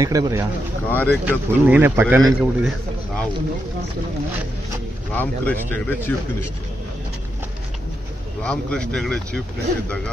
ಈ ಕಡೆ ಬರೀಯಾ ಕಾರ್ಯಕರ್ತರು ನೀನೇ ಪಕ್ಕ ನಾವು Ramakrishna Hegde chief minister Ramakrishna Hegde chief minister ಇದ್ದಾಗ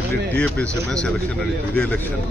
ಇಲ್ಲಿ T A P S M S election ನಡೀತು ಇದೇ ಎಲೆಕ್ಷನ್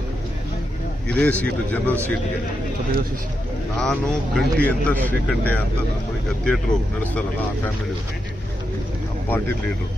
ಇದೇ ಸೀಟು ಜನರಲ್ ಸೀಟ್ಗೆ ನಾನು ಕಂಠಿ ಅಂತ ಶ್ರೀಕಂಠೆ ಅಂತ ಈಗ ಥಿಯೇಟ್ರು ನಡೆಸ್ತಾರಲ್ಲ ಆ ಫ್ಯಾಮಿಲಿ ನಮ್ಮ ಪಾರ್ಟಿ ಲೀಡ್ರು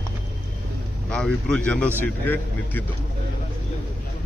ನಾವಿಬ್ರು ಜನರಲ್ ಸೀಟ್ಗೆ ನಿಂತಿದ್ದು.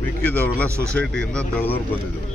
ಮಿಕ್ಕಿದವರೆಲ್ಲ ಸೊಸೈಟಿಯಿಂದ ದಳದವ್ರು ಬಂದಿದ್ದರು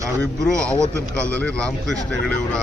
ನಾವಿಬ್ಬರು ಆವತ್ತಿನ ಕಾಲದಲ್ಲಿ ರಾಮಕೃಷ್ಣ ಹೆಗಡೆಯವರ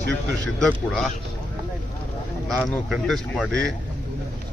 ಚೀಫ್ ಮಿನಿಸ್ಟರ್ ಇದ್ದಾಗ ಕೂಡ ನಾನು ಕಂಟೆಸ್ಟ್ ಮಾಡಿ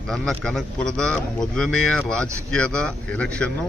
ನನ್ನ ಕನಕಪುರದ ಮೊದಲನೆಯ ರಾಜಕೀಯದ ಎಲೆಕ್ಷನ್ನು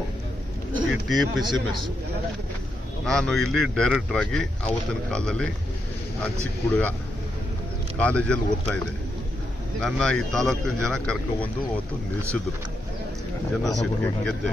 ಈ ಟಿ ಪಿ ಸಿ ಮೆಸ್ ನಾನು ಇಲ್ಲಿ ಡೈರೆಕ್ಟ್ರಾಗಿ ಆಗಿ ಆವತ್ತಿನ ಕಾಲದಲ್ಲಿ ನಾನು ಚಿಕ್ಕ ಹುಡುಗ ಕಾಲೇಜಲ್ಲಿ ಓದ್ತಾ ಇದ್ದೆ. ನನ್ನ ಈ ತಾಲೂಕಿನ ಜನ ಕರ್ಕೊಂಡ್ಬಂದು ಅವತ್ತು ನಿಲ್ಲಿಸಿದ್ರು ಜನ ಸಿಟಿ ಗೆದ್ದೆ.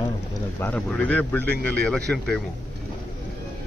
ಇದೇ ಬಿಲ್ಡಿಂಗ್ ಅಲ್ಲಿ ಎಲೆಕ್ಷನ್ ಟೈಮು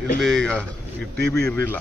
ಇಲ್ಲಿ ಈ ಟಿ ವಿ ಇರಲಿಲ್ಲ.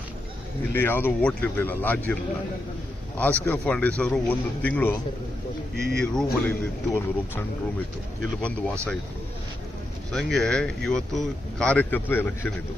ಇಲ್ಲಿ ಯಾವುದೋ ಓಟ್ಲ್ ಇರಲಿಲ್ಲ ಲಾಡ್ಜ್ ಇರಲಿಲ್ಲ. ಆಸ್ಕರ್ ಫಾಂಡೀಸ್ ಅವರು ಒಂದು ತಿಂಗಳು ಈ ರೂಮಲ್ಲಿ ಇಲ್ಲಿತ್ತು ಒಂದು ರೂಮ್ ಸಣ್ಣ ರೂಮ್ ಇತ್ತು. ಇಲ್ಲಿ ಬಂದು ವಾಸ ಇತ್ತು ಸೊ ಹಂಗೆ ಇವತ್ತು ಕಾರ್ಯಕರ್ತರ ಎಲೆಕ್ಷನ್ ಇತ್ತು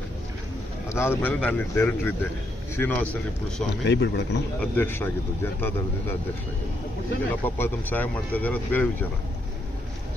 ಅದಾದ ಮೇಲೆ ನಾನು ಡೈರೆಕ್ಟರ್ ಇದ್ದೆ. ಶ್ರೀನಿವಾಸ ನಿಪುಣ ಸ್ವಾಮಿ ಕೈ ಬಿಡ್ಬೇಡ ಕಣ. ಅಧ್ಯಕ್ಷರಾಗಿದ್ದು ಜನತಾದಳದಿಂದ ಅಧ್ಯಕ್ಷರಾಗಿದ್ದು. ಈಗೆಲ್ಲ ಪಾಪ ಅದನ್ನು ಸಹಾಯ ಮಾಡ್ತಾ ಇದ್ದಾರೆ ಅದು ಬೇರೆ ವಿಚಾರ.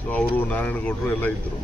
ಸೊ ಅವರು ನಾರಾಯಣಗೌಡರು ಎಲ್ಲ ಇದ್ದರು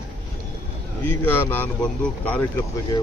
ಈಗ ನಾನು ಬಂದು ಕಾರ್ಯಕರ್ತರಿಗೆ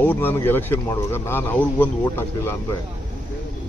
ಅವ್ರು ನನಗೆ ಎಲೆಕ್ಷನ್ ಮಾಡುವಾಗ ನಾನು ಅವ್ರಿಗೆ ಬಂದು ಓಟ್ ಹಾಕಲಿಲ್ಲ ಅಂದರೆ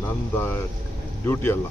ನಂದು ಡ್ಯೂಟಿ ಅಲ್ಲ.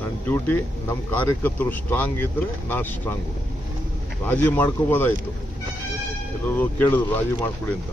ನನ್ನ ಡ್ಯೂಟಿ ನಮ್ಮ ಕಾರ್ಯಕರ್ತರು ಸ್ಟ್ರಾಂಗ್ ಇದ್ದರೆ ನಾನು ಸ್ಟ್ರಾಂಗು ರಾಜಿ ಮಾಡ್ಕೋಬೋದಾಯಿತು. ಎಲ್ಲರೂ ಕೇಳಿದ್ರು ರಾಜಿ ಮಾಡಿಕೊಡಿ ಅಂತ.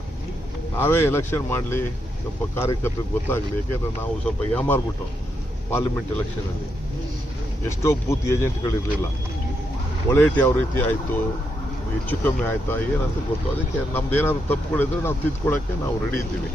ನಾವೇ ಎಲೆಕ್ಷನ್ ಮಾಡಲಿ, ಸ್ವಲ್ಪ ಕಾರ್ಯಕರ್ತರಿಗೆ ಗೊತ್ತಾಗಲಿ, ಯಾಕೆಂದರೆ ನಾವು ಸ್ವಲ್ಪ ಯಾಮಾರ್ಬಿಟ್ಟು ಪಾರ್ಲಿಮೆಂಟ್ ಎಲೆಕ್ಷನಲ್ಲಿ ಎಷ್ಟೋ ಬೂತ್ ಏಜೆಂಟ್ಗಳಿರಲಿಲ್ಲ ಒಳೇಟ್ ಯಾವ ರೀತಿ ಆಯಿತು ಹೆಚ್ಚು ಕಮ್ಮಿ ಆಯ್ತಾ ಏನಂತ ಗೊತ್ತು. ಅದಕ್ಕೆ ನಮ್ದು ಏನಾದರೂ ತಪ್ಪುಗಳಿದ್ರೆ ನಾವು ತಿದ್ಕೊಳ್ಳೋಕ್ಕೆ ನಾವು ರೆಡಿ ಇದ್ದೀವಿ.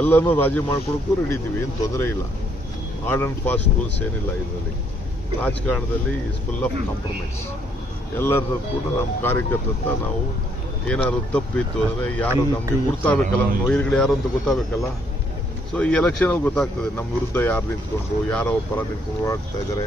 ಎಲ್ಲನೂ ರಾಜಿ ಮಾಡ್ಕೊಡೋಕ್ಕೂ ರೆಡಿ ಇದ್ದೀವಿ. ಏನು ತೊಂದರೆ ಇಲ್ಲ. ಹಾರ್ಡ್ ಆ್ಯಂಡ್ ಫಾಸ್ಟ್ ರೂಲ್ಸ್ ಏನಿಲ್ಲ ಇದರಲ್ಲಿ. ರಾಜಕಾರಣದಲ್ಲಿ ಇಸ್ ಫುಲ್ ಆಫ್ ಕಾಂಪ್ರಮೈಸ್ ಎಲ್ಲರದ್ದು ಕೂಡ ನಮ್ಮ ಕಾರ್ಯಕರ್ತಂತ ನಾವು ಏನಾದರೂ ತಪ್ಪಿತ್ತು ಅಂದರೆ ಯಾರು ನಮಗೆ ಗುರ್ತಾಗಬೇಕಲ್ಲ ನಮ್ಮ ವೈರ್ಗಳು ಯಾರು ಅಂತ ಗೊತ್ತಾಗಬೇಕಲ್ಲ? ಸೊ ಈ ಎಲೆಕ್ಷನಲ್ಲಿ ಗೊತ್ತಾಗ್ತದೆ. ನಮ್ಮ ವಿರುದ್ಧ ಯಾರು ನಿಂತ್ಕೊಂಡ್ರು ಯಾರು ಅವ್ರ ಪರ ನಿಂತ್ಕೊಂಡು ಓಡಾಡ್ತಾ ಇದ್ದಾರೆ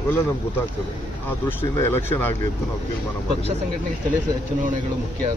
ಅವೆಲ್ಲ ನಮ್ಗೆ ಗೊತ್ತಾಗ್ತದೆ. ಆ ದೃಷ್ಟಿಯಿಂದ ಎಲೆಕ್ಷನ್ ಆಗಲಿ ಅಂತ ನಾವು ತೀರ್ಮಾನ ಪಕ್ಷ ಸಂಘಟನೆಗೆ ಸ್ಥಳೀಯ ಚುನಾವಣೆಗಳು ಮುಖ್ಯ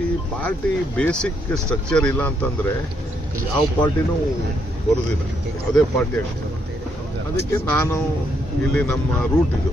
ಈ ಪಾರ್ಟಿ ಬೇಸಿಕ್ ಸ್ಟ್ರಕ್ಚರ್ ಇಲ್ಲ ಅಂತಂದ್ರೆ ಯಾವ ಪಾರ್ಟಿನೂ ಬರೋದಿಲ್ಲ. ಅದೇ ಪಾರ್ಟಿ ಆಗ್ತದೆ. ಅದಕ್ಕೆ ನಾನು ಇಲ್ಲಿ ನಮ್ಮ ರೂಟ್ ಇದು.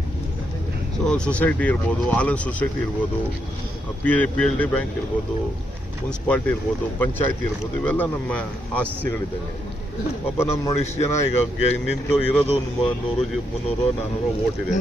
ಸೊ ಸೊಸೈಟಿ ಇರ್ಬೋದು ಆಲನ್ ಸೊಸೈಟಿ ಇರ್ಬೋದು P P L D bank ಇರ್ಬೋದು ಮುನ್ಸಿಪಾಲ್ಟಿ ಇರ್ಬೋದು ಪಂಚಾಯತಿ ಇರ್ಬೋದು ಇವೆಲ್ಲ ನಮ್ಮ ಆಸ್ತಿಗಳಿದ್ದಾವೆ. ಪಾಪ ನಮ್ಮ ನೋಡಿ ಇಷ್ಟು ಜನ ಈಗ ನಿಂತು ಇರೋದು ಒಂದು ನೂರು ಮುನ್ನೂರು ನಾನ್ನೂರು ಓಟ್ ಇದೆ.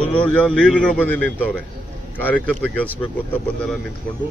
ಮುನ್ನೂರು ಜನ. ಲೀಡ್ಗಳು ಬಂದು ನಿಂತವ್ರೆ. ಕಾರ್ಯಕರ್ತ ಗೆಲ್ಸ್ಬೇಕು ಅಂತ ಬಂದೆಲ್ಲ ನಿಂತ್ಕೊಂಡು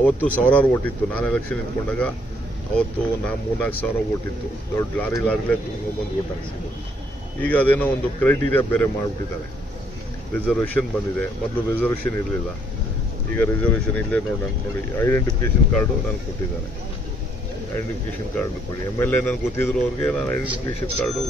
ಅವತ್ತು ಸಾವಿರಾರು ಓಟ್ ಇತ್ತು. ನಾನು ಎಲೆಕ್ಷನ್ ನಿಂತ್ಕೊಂಡಾಗ ಅವತ್ತು ನಾ ಮೂರ್ನಾಲ್ಕು ಸಾವಿರ ಓಟ್ ಇತ್ತು. ದೊಡ್ಡ ಲಾರಿ ಲಾರಿಲೇ ತುಂಬ್ಕೊಂಡ್ಬಂದು ಓಟ್ ಹಾಕ್ಸಿದ್ದು ಈಗ ಅದೇನೋ ಒಂದು ಕ್ರೈಟೀರಿಯಾ ಬೇರೆ ಮಾಡಿಬಿಟ್ಟಿದ್ದಾರೆ. ರಿಸರ್ವೇಷನ್ ಬಂದಿದೆ. ಮೊದಲು ರಿಸರ್ವೇಷನ್ ಇರಲಿಲ್ಲ. ಈಗ ರಿಸರ್ವೇಷನ್ ಇಲ್ಲೇ ನೋಡಿ ನೋಡಿ ಐಡೆಂಟಿಫಿಕೇಷನ್ ಕಾರ್ಡು ನಾನು ಕೊಟ್ಟಿದ್ದಾರೆ. ಐಡೆಂಟಿಫಿಕೇಷನ್ ಕಾರ್ಡ್ ಕೊಡಿ. ಎಂ ಎಲ್ ಎ ನನಗೆ ಗೊತ್ತಿದ್ರು ಅವ್ರಿಗೆ, ನಾನು ಐಡೆಂಟಿಫಿಕೇಷನ್ ಕಾರ್ಡು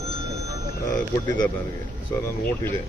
ಕೊಟ್ಟಿದ್ದಾರೆ ನನಗೆ. ಸೊ ಓಟ್ ಇದೆ.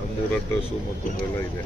ನಮ್ಮೂರ ಅಡ್ರೆಸ್ಸು ಮತ್ತೊಂದೆಲ್ಲ ಇದೆ.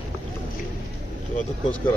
ಸೊ ಅದಕ್ಕೋಸ್ಕರ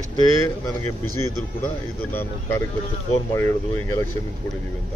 ಎಷ್ಟೇ ನನಗೆ ಬ್ಯುಸಿ ಇದ್ದರೂ ಕೂಡ ಇದು ನಾನು ಕಾರ್ಯಕರ್ತರು ಫೋನ್ ಮಾಡಿ ಹೇಳಿದ್ರು, ಹಿಂಗೆ ಎಲೆಕ್ಷನ್ ನಿಂತ್ಕೊಂಡಿದ್ದೀವಿ ಅಂತ.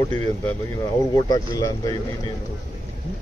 ಓಟ್ ಇದೆ ಅಂತ. ಇನ್ನು ಅವ್ರಿಗೆ ಓಟ್ ಹಾಕಲಿಲ್ಲ ಅಂತ ಇನ್ನೇನು?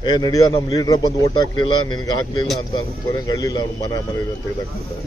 ಏ, ನಡಿಯೋ ನಮ್ಮ ಲೀಡ್ರ ಬಂದು ಓಟ್ ಹಾಕ್ಲಿಲ್ಲ, ನಿನಗೆ ಹಾಕ್ಲಿಲ್ಲ ಅಂತ ಅನ್ಕೊಂಡ್ರೆ ಹಳ್ಳಿಲ್ಲ ಅವ್ರು ಮನೆ ಮನೆ ತೆಗೆದಾಕ್ಬಿಡ್ತಾರೆ.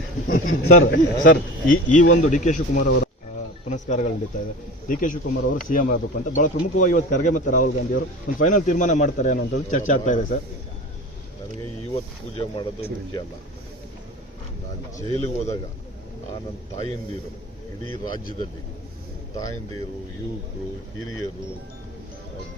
ಸರ್ ಸರ್, ಈ ಈ ಒಂದು ಡಿ ಕೆ ಶಿವಕುಮಾರ್ ಅವರ ಪುನಸ್ಕಾರಗಳು ನಡೀತಾ ಇದೆ. ಡಿ ಕೆ ಶಿವಕುಮಾರ್ ಅವರು ಸಿಎಂ ಆಗಬೇಕು ಅಂತ. ಬಹಳ ಪ್ರಮುಖವಾಗಿ ಇವತ್ತು ಖರ್ಗೆ ಮತ್ತು ರಾಹುಲ್ ಗಾಂಧಿ ಅವರು ಒಂದು ಫೈನಲ್ ತೀರ್ಮಾನ ಮಾಡ್ತಾರೆ ಅನ್ನೋಂಥದ್ದು ಚರ್ಚೆ ಆಗ್ತಾ ಇದೆ, ಸರ್. ನನಗೆ ಇವತ್ತು ಪೂಜೆ ಮಾಡೋದು ಮುಖ್ಯ ಅಲ್ಲ. ನಾನು ಜೈಲಿಗೆ ಹೋದಾಗ ಆ ನನ್ನ ತಾಯಂದಿರು ಇಡೀ ರಾಜ್ಯದಲ್ಲಿ, ತಾಯಂದಿರು, ಯುವಕರು, ಹಿರಿಯರು,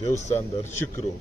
ದೇವಸ್ಥಾನದ ಅರ್ಚಕರು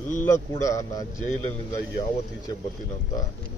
ಎಲ್ಲ ಕೂಡ ನಾ ಜೈಲಿನಿಂದ ಯಾವತ್ತೀಚೆ ಬರ್ತೀನಂತ,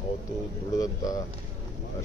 ಅವತ್ತು ದುಡಿದಂಥ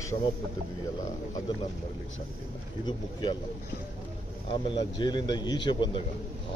ಶ್ರಮ ಪಟ್ಟಿದೆಯಲ್ಲ ಅದನ್ನು ನಾನು ಮರಲಿಕ್ಕೆ ಸಾಧ್ಯ ಇದು ಮುಖ್ಯ ಅಲ್ಲ. ಆಮೇಲೆ ನಾನು ಜೈಲಿಂದ ಈಚೆ ಬಂದಾಗ,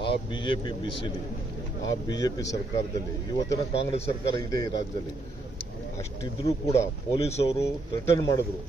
ಆ ಬಿ ಜೆ ಪಿ ಬಿಸಿಲಿ, ಆ ಬಿ ಜೆ ಪಿ ಸರ್ಕಾರದಲ್ಲಿ, ಇವತ್ತಿನ ಕಾಂಗ್ರೆಸ್ ಸರ್ಕಾರ ಇದೆ ಈ ರಾಜ್ಯದಲ್ಲಿ, ಅಷ್ಟಿದ್ರೂ ಕೂಡ ಪೊಲೀಸವರು ಥ್ರೆಟನ್ ಮಾಡಿದ್ರು.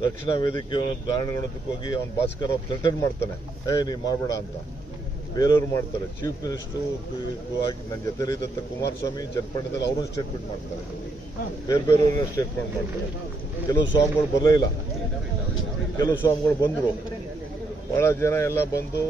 ದಕ್ಷಿಣ ವೇದಿಕೆ ನಾರಾಯಣಗಣಕ್ಕೆ ಹೋಗಿ ಅವ್ನು ಭಾಸ್ಕರ್ ಅವ್ರು ಥ್ರೆಟನ್ ಮಾಡ್ತಾನೆ. ಏ ನೀವು ಮಾಡಬೇಡ ಅಂತ. ಬೇರೆಯವರು ಮಾಡ್ತಾರೆ. ಚೀಫ್ ಮಿನಿಸ್ಟ್ರು ಆಗಿ ನನ್ನ ಜೊತೆಲಿದ್ದಂಥ ಕುಮಾರಸ್ವಾಮಿ ಚನ್ನಪಟ್ಟಣದಲ್ಲಿ ಅವರು ಸ್ಟೇಟ್ಮೆಂಟ್ ಮಾಡ್ತಾರೆ. ಬೇರೆ ಬೇರೆಯವ್ರನ್ನ ಸ್ಟೇಟ್ಮೆಂಟ್ ಮಾಡ್ತಾರೆ. ಕೆಲವು ಸ್ವಾಮಿಗಳು ಬರಲೇ ಇಲ್ಲ. ಕೆಲವು ಸ್ವಾಮಿಗಳು ಬಂದರು. ಭಾಳ ಜನ ಎಲ್ಲ ಬಂದು,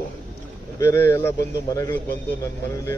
ಬೇರೆ ಎಲ್ಲ ಬಂದು, ಮನೆಗಳಿಗೆ ಬಂದು ನನ್ನ ಮನೇಲಿ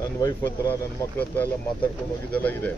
ನನ್ನ ವೈಫ್ ಹತ್ರ ನನ್ನ ಮಕ್ಳ ಹತ್ರ ಎಲ್ಲ ಮಾತಾಡ್ಕೊಂಡು ಹೋಗಿದ್ದೆಲ್ಲ ಇದೆ.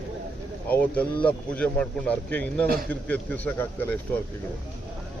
ಅವತ್ತೆಲ್ಲ ಪೂಜೆ ಮಾಡ್ಕೊಂಡು ಅರ್ಕೆ ಇನ್ನೂ ನಾನು ತೀರ್ಕೆ ತಿರ್ಸೋಕ್ಕಾಗ್ತಾಯಿಲ್ಲ ಎಷ್ಟೋ ಅರ್ಕೆಗಳು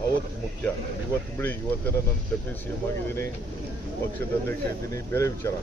ಅವತ್ತು ಮುಖ್ಯ. ಇವತ್ತು ಬಿಡಿ, ಇವತ್ತೇನ ನಾನು ಡೆಪ್ಯೂಟಿ ಸಿ ಎಂ ಆಗಿದ್ದೀನಿ, ಪಕ್ಷದ ಅಧ್ಯಕ್ಷ ಇದ್ದೀನಿ, ಬೇರೆ ವಿಚಾರ.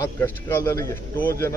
ಆ ಕಷ್ಟ ಕಾಲದಲ್ಲಿ ಎಷ್ಟೋ ಜನ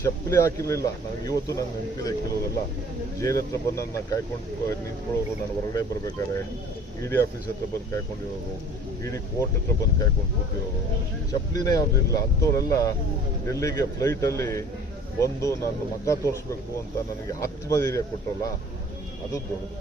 ಚಪ್ಪಲಿ ಹಾಕಿರಲಿಲ್ಲ. ನನಗೆ ಇವತ್ತು ನನ್ನ ನೆನಪಿದೆ ಕೆಲವರೆಲ್ಲ. ಜೈಲ್ ಹತ್ರ ಬಂದು ನನ್ನ ಕಾಯ್ಕೊಂಡು ನಿಂತ್ಕೊಳ್ಳೋರು ನಾನು ಹೊರಗಡೆ ಬರಬೇಕಾದ್ರೆ ಇ ಡಿ ಆಫೀಸ್ ಹತ್ರ ಬಂದು ಕಾಯ್ಕೊಂಡಿರೋರು ಇ ಡಿ ಕೋರ್ಟ್ ಹತ್ರ ಬಂದು ಕಾಯ್ಕೊಂಡು ಕೂತಿರೋರು. ಚಪ್ಪಲಿನೇ ಯಾವುದಿಲ್ಲ ಅಂಥವರೆಲ್ಲ ಡೆಲ್ಲಿಗೆ ಫ್ಲೈಟಲ್ಲಿ ಬಂದು ನಾನು ಮಕ್ಕ ತೋರಿಸ್ಬೇಕು ಅಂತ ನನಗೆ ಆತ್ಮಧೈರ್ಯ ಕೊಟ್ಟಲ್ಲ ಅದು ದೊಡ್ಡದು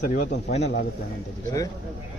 ಸರ್ ಇವತ್ತೊಂದು ಫೈನಲ್ ಆಗುತ್ತೆ ಅನ್ನೋದು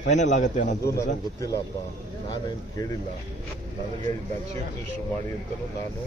ಫೈನಲ್ ಆಗುತ್ತೆ ಅನ್ನೋದು ನನಗೆ ಗೊತ್ತಿಲ್ಲಪ್ಪ ನಾನೇನು ಕೇಳಿಲ್ಲ. ನನಗೆ ನಾನು ಚೀಫ್ ಮಿನಿಸ್ಟರ್ ಮಾಡಿ ಅಂತಲೂ ನಾನು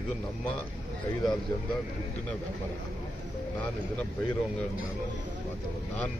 ಇದು ನಮ್ಮ ಐದಾರು ಜನದ ದುಡ್ಡಿನ ವ್ಯಾಪಾರ. ನಾನು ಇದನ್ನು ಬೈರೋಂಗ ನಾನು ಮಾತಾಡೋದು ನಾನು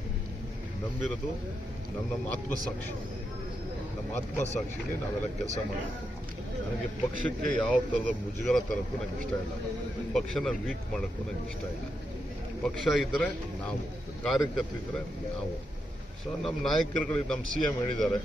ನಂಬಿರೋದು ನಮ್ಮ ಆತ್ಮಸಾಕ್ಷಿ. ನಮ್ಮ ಆತ್ಮಸಾಕ್ಷಿಲಿ ನಾವೆಲ್ಲ ಕೆಲಸ ಮಾಡಬೇಕು. ನನಗೆ ಪಕ್ಷಕ್ಕೆ ಯಾವ ಥರದ ಮುಜುಗರ ತರೋಕ್ಕೂ ನನಗೆ ಇಷ್ಟ ಇಲ್ಲ. ಪಕ್ಷನ ವೀಕ್ ಮಾಡೋಕ್ಕೂ ನನಗೆ ಇಷ್ಟ ಇಲ್ಲ. ಪಕ್ಷ ಇದ್ದರೆ ನಾವು ಕಾರ್ಯಕರ್ತರಿದ್ದರೆ ನಾವು. ಸೊ ನಮ್ಮ ನಾಯಕರುಗಳಿಗೆ ನಮ್ಮ ಸಿ ಎಂ ಹೇಳಿದ್ದಾರೆ.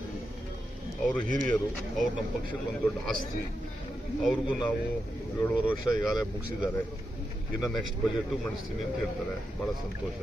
ಅವರು ಹಿರಿಯರು, ಅವ್ರು ನಮ್ಮ ಪಕ್ಷಕ್ಕೆ ಒಂದು ದೊಡ್ಡ ಆಸ್ತಿ. ಅವ್ರಿಗೂ ನಾವು ಏಳುವರೆ ವರ್ಷ ಈಗಾಗಲೇ ಮುಗಿಸಿದ್ದಾರೆ. ಇನ್ನು ನೆಕ್ಸ್ಟ್ ಬಜೆಟು ಮಂಡಿಸ್ತೀನಿ ಅಂತ ಹೇಳ್ತಾರೆ. ಭಾಳ ಸಂತೋಷ.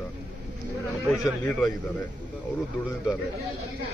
ಅಪೋಸಿಷನ್ ಲೀಡರ್ ಆಗಿದ್ದಾರೆ. ಅವರು ದುಡಿದಿದ್ದಾರೆ.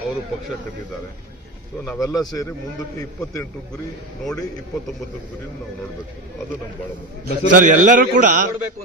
ಅವರು ಪಕ್ಷ ಕಟ್ಟಿದ್ದಾರೆ. ಸೊ ನಾವೆಲ್ಲ ಸೇರಿ ಮುಂದಕ್ಕೆ ಇಪ್ಪತ್ತೆಂಟು ಗುರಿ ನೋಡಿ ಇಪ್ಪತ್ತೊಂಬತ್ತು ಗುರಿ ನಾವು ನೋಡಬೇಕು. ಅದು ನಮ್ಗೆ ಭಾಳ ಮುಖ್ಯ. ಸರ್ ಎಲ್ಲರೂ ಕೂಡ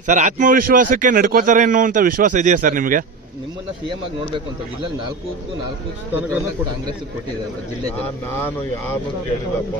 ಸರ್ ಆತ್ಮವಿಶ್ವಾಸಕ್ಕೆ ನಡ್ಕೋತಾರೆ ಅನ್ನುವಂತ ವಿಶ್ವಾಸ ಇದೆಯಾ ಸರ್ ನಿಮಗೆ? ನಿಮ್ಮನ್ನ ಸಿಎಂ ಆಗಿ ನೋಡ್ಬೇಕು ಅಂತ ಜಿಲ್ಲೆಯಲ್ಲಿ ನಾಲ್ಕು ನಾಲ್ಕು ಸ್ಥಾನಗಳನ್ನ ಕಾಂಗ್ರೆಸ್ ಕೊಟ್ಟಿದ್ದಾರೆ ಜಿಲ್ಲೆ ನಾನ್- ನಾನು ಯಾರನ್ನು ಕೇಳಿಲ್ಲಪ್ಪ.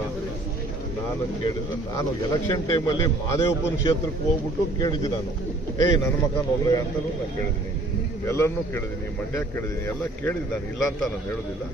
ನಾನು ಕೇಳಿದ್ರೆ ನಾನು ಎಲೆಕ್ಷನ್ ಟೈಮಲ್ಲಿ ಮಾದೇವಪ್ಪನ ಕ್ಷೇತ್ರಕ್ಕೆ ಹೋಗ್ಬಿಟ್ಟು ಕೇಳಿದ್ದೀನಿ ನಾನು. ಏಯ್, ನನ್ನ ಮಕ ನೋಡ್ರೆ ಅಂತಲೂ ನಾನು ಕೇಳಿದ್ದೀನಿ. ಎಲ್ಲರನ್ನೂ ಕೇಳಿದ್ದೀನಿ, ಮಂಡ್ಯ ಕೇಳಿದ್ದೀನಿ, ಎಲ್ಲ ಕೇಳಿದ್ದೀನಿ ನಾನು. ಇಲ್ಲ ಅಂತ ನಾನು ಹೇಳೋದಿಲ್ಲ.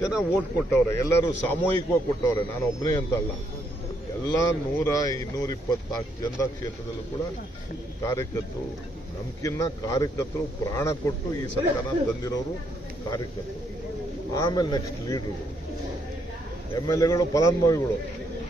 ಜನ ಓಟ್ ಕೊಟ್ಟವ್ರೆ, ಎಲ್ಲರೂ ಸಾಮೂಹಿಕವಾಗಿ ಕೊಟ್ಟವ್ರೆ. ನಾನು ಒಬ್ಬನೇ ಅಂತ ಅಲ್ಲ ಎಲ್ಲ ನೂರ ಇನ್ನೂರ ಇಪ್ಪತ್ನಾಲ್ಕು ಜನದ ಕ್ಷೇತ್ರದಲ್ಲೂ ಕೂಡ ಕಾರ್ಯಕರ್ತರು, ನಮ್ಕಿನ್ನ ಕಾರ್ಯಕರ್ತರು ಪ್ರಾಣ ಕೊಟ್ಟು ಈ ಸರ್ಕಾರ ತಂದಿರೋರು ಕಾರ್ಯಕರ್ತರು. ಆಮೇಲೆ ನೆಕ್ಸ್ಟ್ ಲೀಡ್ರು ಎಂ ಎಲ್ ಎಗಳು ಫಲಾನುಭವಿಗಳು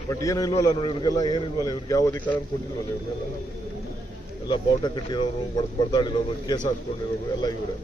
ಬಟ್ ಏನು ಇಲ್ವಲ್ಲ ನೋಡಿ, ಇವ್ರಿಗೆಲ್ಲ ಏನು ಇಲ್ವಲ್ಲ, ಇವ್ರಿಗೆ ಯಾವ ಅಧಿಕಾರ ಕೊಟ್ಟಿಲ್ವಲ್ಲ ಇವ್ರಿಗೆಲ್ಲ ಎಲ್ಲ ಬಾವುಟ ಕಟ್ಟಿರೋರು, ಬಡ ಬಡ್ದಾಡಿರೋರು ಕೇಸ್ ಹಾಕ್ಕೊಂಡಿರೋರು ಎಲ್ಲ ಇವರೇ.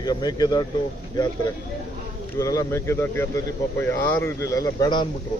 ಈಗ ಮೇಕೆದಾಟು ಯಾತ್ರೆ. ಇವರೆಲ್ಲ ಮೇಕೆದಾಟು ಯಾತ್ರೆಯಲ್ಲಿ ಪಾಪ ಯಾರು ಇರಲಿಲ್ಲ, ಎಲ್ಲ ಬೇಡ ಅಂದ್ಬಿಟ್ರು.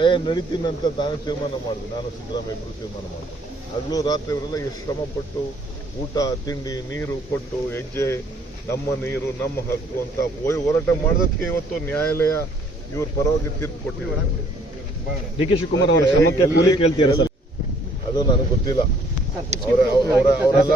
ಏ, ನಡೀತೀನಿ ಅಂತ ನಾನು ತೀರ್ಮಾನ ಮಾಡಿದೆ. ನಾನು ಸಿದ್ದರಾಮಯ್ಯ ಇಬ್ಬರು ತೀರ್ಮಾನ ಮಾಡಿದೆ. ಹಗಲು ರಾತ್ರಿ ಇವರೆಲ್ಲ ಎಷ್ಟು ಶ್ರಮಪಟ್ಟು ಊಟ, ತಿಂಡಿ, ನೀರು ಕೊಟ್ಟು, ಹೆಜ್ಜೆ, ನಮ್ಮ ನೀರು, ನಮ್ಮ ಹಕ್ಕು ಅಂತ ಹೋಗಿ ಹೋರಾಟ ಮಾಡಿದಕ್ಕೆ ಇವತ್ತು ನ್ಯಾಯಾಲಯ ಇವ್ರ ಪರವಾಗಿ ತೀರ್ಪು ಕೊಟ್ಟಿದ್ದಾರೆ ಡಿ ಕೆ ಶಿವಕುಮಾರ್ ಅವರ ಶ್ರಮಕ್ಕೆ ಕೂಲಿ ಕೇಳ್ತೀರಾ ಸರ್? ಅದು ನನಗೆ ಗೊತ್ತಿಲ್ಲ. ಅವರ ಅವರ ಅವರೆಲ್ಲ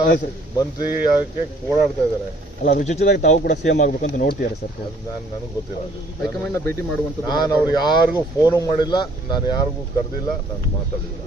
ಮಂತ್ರಿ ಆಗಕ್ಕೆ ಓಡಾಡ್ತಾ ಇದ್ದಾರೆ. ಅಲ್ಲ ಅದ್ರ ಜೊತೆದಾಗ ತಾವು ಕೂಡ ಸಿಎಂ ಆಗ್ಬೇಕು ಅಂತ ನೋಡ್ತೀರಾ ಸರ್. ಅದು ನಾನು ನನಗೆ ಗೊತ್ತಿಲ್ಲ. ಹೈಕಮಾಂಡ್ ಭೇಟಿ ಮಾಡುವಂತ ನಾನು ಅವ್ರು ಯಾರಿಗೂ ಫೋನು ಮಾಡಿಲ್ಲ ನಾನು ಯಾರಿಗೂ ಕರೆದಿಲ್ಲ ನಾನು ಮಾತಾಡಿಲ್ಲ.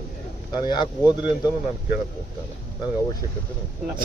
ನಾನು ಯಾಕೆ ಹೋದ್ರಿ ಅಂತಲೂ ನಾನು ಕೇಳಕ್ ಹೋಗ್ತಾ ಇಲ್ಲ. ನನಗೆ ಅವಶ್ಯಕತೆ.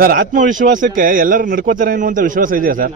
ಸರ್ ಆತ್ಮವಿಶ್ವಾಸಕ್ಕೆ ಎಲ್ಲರೂ ನಡ್ಕೋತಾರೆ ಅನ್ನುವಂತ ವಿಶ್ವಾಸ ಇದೆಯಾ ಸರ್?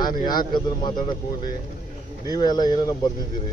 ನಾನು ಯಾಕೆ ಅದನ್ನ ಮಾತಾಡಕ್ ಹೋಗ್ಲಿ? ನೀವೆಲ್ಲ ಏನೇನೋ ಬರ್ದಿದ್ದೀರಿ.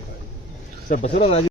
ಸರ್ ಬಸವರಾಜ